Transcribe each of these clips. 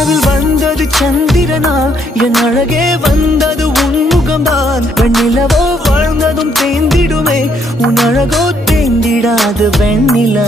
கனவில் வந்தது சந்திரனால். என் அழகே வந்தது உன்முகம்தான் வெண்ணிலவோ வாழ்ந்ததும் தேந்திடுமே. உன் அழகோ தேந்திடாது வெண்ணிலா.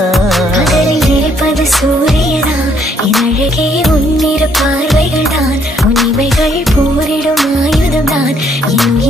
இருப்பது சூரியனா? என் அழகே உன்னிற பார்வைகள் தான் உன் இமைகள் போரிடும் ஆயுதம் தான் என்ன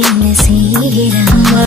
என்ன செய்கிறான்